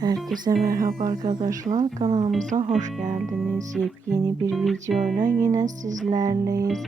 Herkese merhaba arkadaşlar. Kanalımıza hoş geldiniz. Yepyeni bir videoyla yine sizlerleyiz.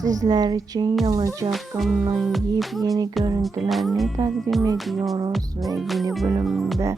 Sizler için Yalı Çapkın'ın yepyeni görüntülerini takdim ediyoruz. Ve yeni bölümde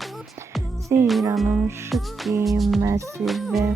Seyran'ın şık giyinmesi ve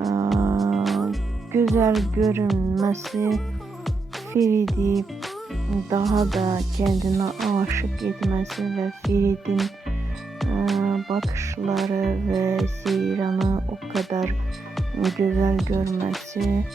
aa, güzel görünmesi Feridi daha da kendine aşık etmesi ve Ferid'in bakışları ve Seyran'ı o kadar güzel görmesi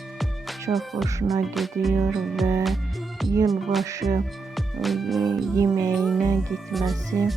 çok hoşuna gidiyor ve yılbaşı e, yemeğine gitmesi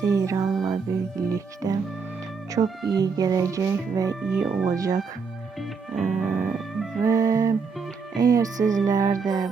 Seyran'la birlikte çok iyi gelecek ve iyi olacak. E, ve eğer sizler de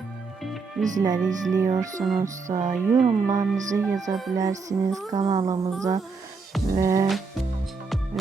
bizler izliyorsunuzsa yorumlarınızı yazabilirsiniz kanalımıza. Ve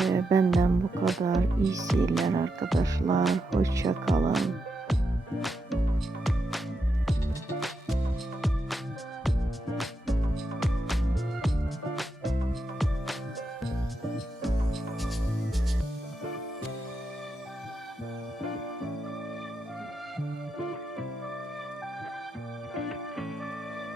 e, benden bu kadar. İyi seyirler arkadaşlar. Hoşça kalın